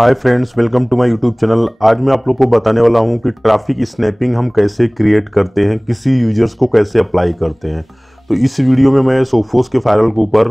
Hi friends welcome to my YouTube channel आज मैं आप लोग को बताने वाला हूँ कि ट्रैफ़िक स्नैपिंग हम कैसे क्रिएट करते हैं, किसी यूज़र्स को कैसे अप्लाई करते हैं। तो इस वीडियो में मैं सोफोस के फायरल के ऊपर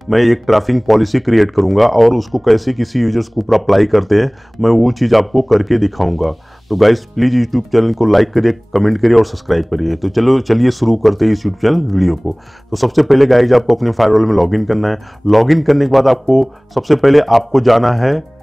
मैं एक ट्रैफ़िक पॉलिसी क्रिएट करूँगा और उसको कैसे किसी यूज़र्स के ऊपर अप्लाई करते हैं, मैं वो चीज़ आपको करके दिखाऊँगा। तो गाइस प्लीज़ यूट्यूब चैनल को लाइक करिए कमेंट करिए और सब्सक्राइब करिए। तो चलो, चलिए शुरू करते हैं इस यूट्यूब चैनल वीडियो को। तो सबसे पहले गाइज़ आपको अपने फायरवॉल में लॉगिन करना है। लॉगिन करने के बाद आपको सबसे पहले आपको जाना है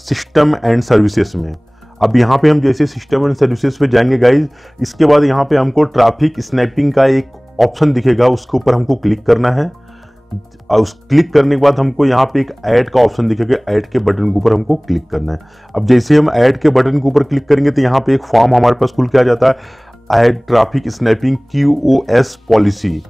सिस्टम एंड सर्विसेज़ में। अब यहाँ पे हम जैसे सिस्टम एंड सर्विसेज़ पे जाएँगे गाइज़ इसके बाद यहाँ पे हमको ट्रैफ़िक स्नैपिंग का एक ऑप्शन दिखेगा, उसके ऊपर हमको क्लिक करना है। उस क्लिक करने के बाद हमको यहाँ पे एक ऐड का ऑप्शन दिखेगा ऐड के बटन के ऊपर हमको क्लिक करना है। अब जैसे हम ऐड के बटन के ऊपर क्लिक करेंगे तो यहाँ पे एक फॉर्म हमारे पास खुल के आ जाता है add traffic shaping Q O S policy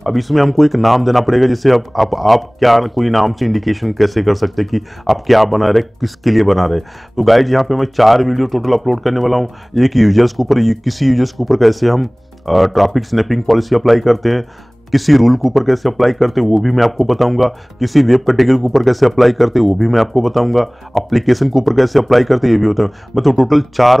अब इसमें हमको एक नाम देना पड़ेगा जैसे अब आप, आप क्या कोई नाम से इंडिकेशन कैसे कर सकते हैं कि आप क्या बना रहे किसके लिए बना रहे। तो गाइज़ यहाँ पे मैं चार वीडियो टोटल अपलोड करने वाला हूँ। एक यूज़र्स के ऊपर किसी यूज़र्स के ऊपर कैसे हम ट्रैफ़िक स्नैपिंग पॉलिसी अप्लाई करते हैं किसी रूल के ऊपर कैसे अप्लाई करते हैं वो भी मैं आपको बताऊँगा। किसी वेब कैटेगरी के ऊपर कैसे अप्लाई करते हैं वो भी मैं आपको बताऊँगा। एप्लीकेशन के ऊपर कैसे अप्लाई करते हैं ये भी होता है तो टोटल चार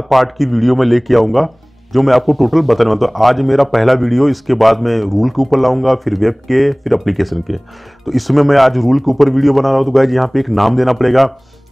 पार्ट की वीडियो में लेके आऊँगा। जो मैं आपको टोटल बताने वाला तो आज मेरा पहला वीडियो इसके बाद मैं रूल के ऊपर लाऊँगा, फिर वेब के, फिर एप्लीकेशन के। तो इसमें मैं आज रूल के ऊपर वीडियो बना रहा हूँ तो गाइज़ यहाँ पे एक नाम देना पड़ेगा।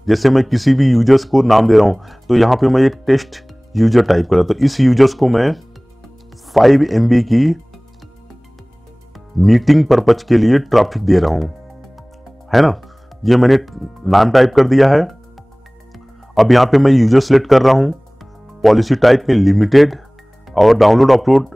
जैसे मैं किसी भी यूज़र्स को नाम दे रहा हूँ तो यहाँ पे मैं एक टेस्ट यूज़र टाइप कर रहा तो इस यूज़र्स को मैं फाइव एम की मीटिंग पर्पज के लिए ट्रैफ़िक दे रहा हूँ। है ना? ये मैंने नाम टाइप कर दिया है। अब यहाँ पे मैं यूज़र सेलेक्ट कर रहा हूँ। पॉलिसी टाइप में लिमिटेड और डाउनलोड अपलोड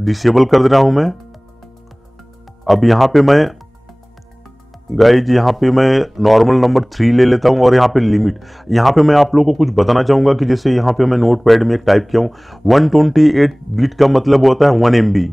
डिसेबल कर दे रहा हूँ मैं। अब यहाँ पे मैं गाइज़ यहाँ पे मैं नॉर्मल नंबर थ्री ले लेता हूँ और यहाँ पे लिमिट यहाँ पे मैं आप लोगों को कुछ बताना चाहूँगा कि जैसे यहाँ पे मैं नोट पैड में एक टाइप किया हूँ। 128 बीट का मतलब होता है वन एम बी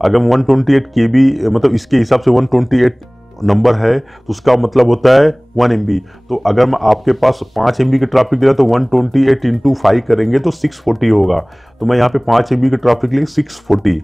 अगर 128 के बी मतलब इसके हिसाब से 128 नंबर है तो उसका मतलब होता है वन एम तो अगर मैं आपके पास पाँच एम का ट्रैफ़िक दे रहा तो one twenty eight into five करेंगे तो सिक्स फोर्टी होगा। तो मैं यहाँ पे पाँच एम का ट्रैफ़िक लेंगे सिक्स फोर्टी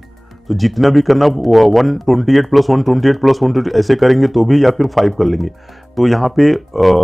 तो जितना भी करना one twenty eight plus one twenty eight plus one twenty ऐसे करेंगे तो भी या फिर फाइव कर लेंगे। तो यहाँ पे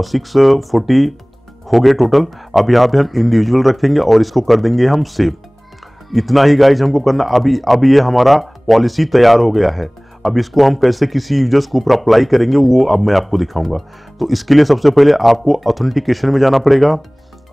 सिक्स फोर्टी हो गए टोटल अब यहाँ पे हम इंडिविजुअल रखेंगे और इसको कर देंगे हम सेव इतना ही गाइज़ हमको करना। अभी, अब ये हमारा पॉलिसी तैयार हो गया है। अब इसको हम कैसे किसी यूज़र्स के ऊपर अप्लाई करेंगे, वो अब मैं आपको दिखाऊँगा। तो इसके लिए सबसे पहले आपको ऑथेंटिकेशन में जाना पड़ेगा।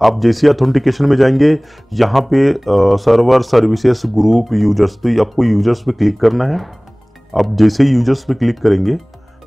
आप जैसे ऑथेंटिकेशन में जाएँगे, यहाँ पे सर्वर सर्विसेज़ ग्रुप यूज़र्स तो आपको यूज़र्स पे क्लिक करना है। अब जैसे ही यूज़र्स पे क्लिक करेंगे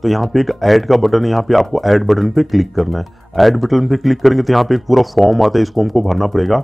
तो यहाँ पे एक ऐड का बटन यहाँ पे आपको ऐड बटन पे क्लिक करना है। ऐड बटन पे क्लिक करेंगे तो यहाँ पे एक पूरा फॉर्म आता है, इसको हमको भरना पड़ेगा।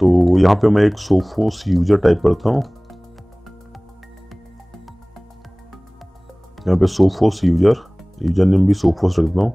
तो यहाँ पे मैं एक सोफोस यूज़र टाइप करता हूँ। यहाँ पे सोफोस यूज़र यूज़र नेम भी सोफोस रखता हूँ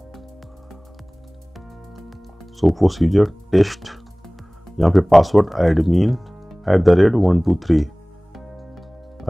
सोफोस यूज़र टेस्ट यहाँ पे password admin at the rate one two three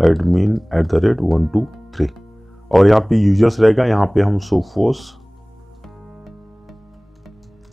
admin at the rate one two three और यहाँ पे यूज़र्स रहेगा यहाँ पे हम Sophos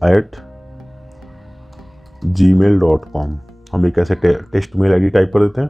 at Gmail dot com हम एक ऐसे टे, टेस्ट मेल आईडी टाइप कर देते हैं।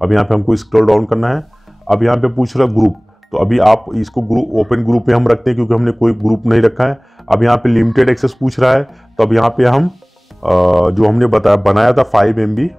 अब यहाँ पे हमको स्क्रॉल डाउन करना है। अब यहाँ पे पूछ रहा ग्रुप तो अभी आप इसको ग्रुप ओपन ग्रुप पे हम रखते हैं क्योंकि हमने कोई ग्रुप नहीं रखा है। अब यहाँ पे लिमिटेड एक्सेस पूछ रहा है तो अब यहाँ पे हम जो हमने बताया, बनाया था फाइव एम बी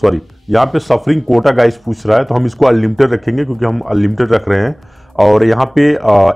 सॉरी यहाँ पे सफरिंग कोटा गाइस पूछ रहा है तो हम इसको अनलिमिटेड रखेंगे क्योंकि हम अनलिमिटेड रख रहे हैं। और यहाँ पे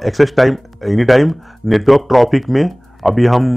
access time any time network traffic में अभी हम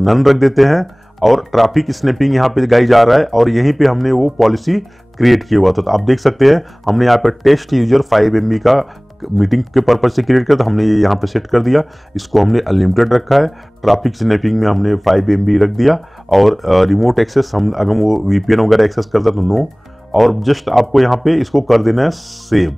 नन रख देते हैं। और ट्रैफ़िक स्नैपिंग यहाँ पे गाई जा रहा है और यहीं पे हमने वो पॉलिसी क्रिएट किया हुआ था। तो आप देख सकते हैं, हमने यहाँ पे टेस्ट यूज़र फाइव एम का मीटिंग के पर्पज से क्रिएट किया तो हमने ये यहाँ पे सेट कर दिया। इसको हमने अनलिमिटेड रखा है। ट्रैफ़िक स्नैपिंग में हमने फाइव एम रख दिया और रिमोट एक्सेस हम अगर वो वीपीएन वगैरह एक्सेस करता तो नो और जस्ट आपको यहाँ पे इसको कर देना है सेव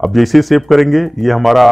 अब जैसे सेव करेंगे, ये हमारा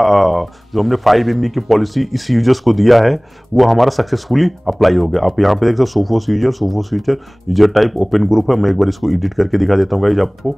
जो हमने फाइव एम की पॉलिसी इस यूज़र्स को दिया है, वो हमारा सक्सेसफुली अप्लाई हो गया। आप यहाँ पे देख सकते हो Sophos user Sophos user user type open group है। मैं एक बार इसको एडिट करके दिखा देता हूँ गाइज़ आपको।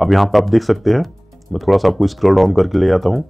अब यहाँ पे आप देख सकते हैं, मैं थोड़ा सा आपको स्क्रॉल डाउन करके ले जाता हूँ।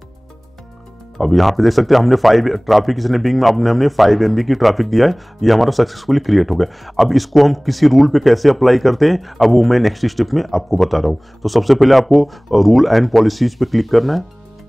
अब यहाँ पे देख सकते हैं, हमने फाइव ट्रैफ़िक स्नैपिंग में, आपने, हमने फाइव एम की ट्रैफ़िक दिया है, ये हमारा सक्सेसफुली क्रिएट हो गया। अब इसको हम किसी रूल पे कैसे अप्लाई करते हैं, अब वो मैं नेक्स्ट स्टेप में आपको बता रहा हूँ। तो सबसे पहले आपको रूल एंड पॉलिसीज़ पे क्लिक करना है।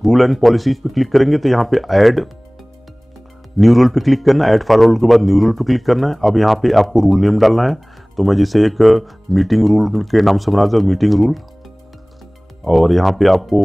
रूल एंड पॉलिसीज़ पे क्लिक करेंगे तो यहाँ पे ऐड न्यू रूल पे क्लिक करना है। ऐड फायर के बाद न्यू रूल पे क्लिक करना है। अब यहाँ पे आपको रूल नेम डालना है। तो मैं जैसे एक मीटिंग रूल के नाम से बना हूँ मीटिंग रूल और यहाँ पे आपको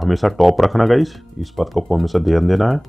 हमेशा टॉप रखना गाइज़ इस बात को आपको हमेशा ध्यान देना है।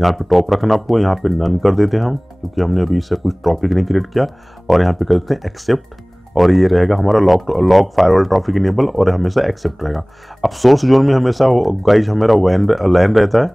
यहाँ पे टॉप रखना आपको, यहाँ पे नन कर देते हैं हम, क्योंकि हमने अभी इससे कुछ टॉपिक नहीं क्रिएट किया। और यहाँ पे कर देते हैं एक्सेप्ट और ये रहेगा हमारा log log firewall traffic enable और हमेशा एक्सेप्ट रहेगा। अब सोर्स जोन में हमेशा गाइज़ हमारा वैन लैन रहता है।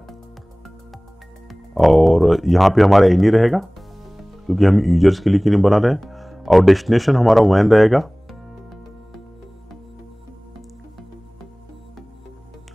और यहाँ पे हमारा एनी रहेगा, क्योंकि हम यूज़र्स के लिए नहीं बना रहे हैं। और डेस्टिनेशन हमारा वैन रहेगा।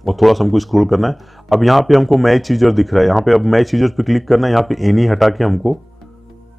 और थोड़ा सा हमको स्क्रोल करना है। अब यहाँ पे हमको मैच चीजर दिख रहा है। यहाँ पे अब मैच यूज़र पे क्लिक करना है। यहाँ पे एनी हटा के हमको,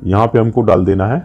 यहाँ पे हमको डाल देना है।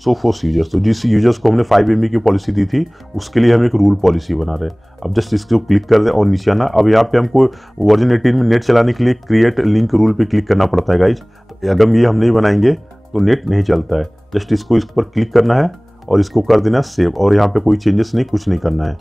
सो फोर्स यूज़र्स तो जिस यूज़र्स को हमने फाइव एम की पॉलिसी दी थी, उसके लिए हम एक रूल पॉलिसी बना रहे हैं। अब जस्ट इसको क्लिक कर दें और नीचे आना। अब यहाँ पे हमको वर्जन एटीन में नेट चलाने के लिए क्रिएट लिंक रूल पे क्लिक करना पड़ता है गाइज़ अगर ये हम नहीं बनाएँगे तो नेट नहीं चलता है। जस्ट इसको इस पर क्लिक करना है और इसको कर देना सेव और यहाँ पे कोई चेंजेस नहीं, कुछ नहीं करना है।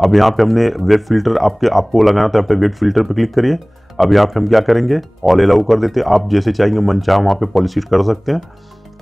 अब यहाँ पे हमने वेब फ़िल्टर आपके आपको लगाना था यहाँ पे वेब फ़िल्टर पे क्लिक करिए। अब यहाँ पे हम क्या करेंगे? ऑल अलाउ कर देते हैं। आप जैसे चाहेंगे मन चाह वहाँ पे पॉलिसी कर सकते हैं।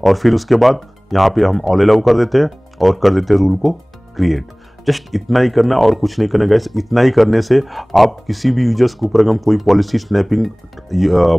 और फिर उसके बाद यहाँ पे हम ऑल अलाउ कर देते हैं और कर देते हैं रूल को क्रिएट जस्ट इतना ही करना और कुछ नहीं करना गैस इतना ही करने से आप किसी भी यूज़र्स के ऊपर अगर कोई पॉलिसी स्नैपिंग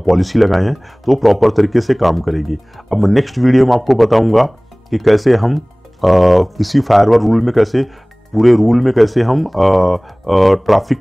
पॉलिसी लगाए हैं तो प्रॉपर तरीके से काम करेगी। अब नेक्स्ट वीडियो में आपको बताऊँगा कि कैसे हम आ, किसी फायरवॉल रूल में कैसे पूरे रूल में कैसे हम ट्रैफ़िक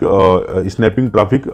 स्नैपिंग ट्रैफ़िक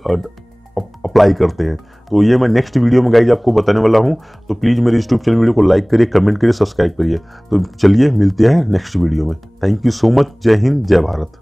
अप्लाई करते हैं। तो ये मैं नेक्स्ट वीडियो में गाइज़ आपको बताने वाला हूँ। तो प्लीज़ मेरे यूट्यूब चैनल वीडियो को लाइक करिए कमेंट करिए सब्सक्राइब करिए। तो चलिए मिलते हैं नेक्स्ट वीडियो में। थैंक यू सो मच जय हिंद, जय भारत।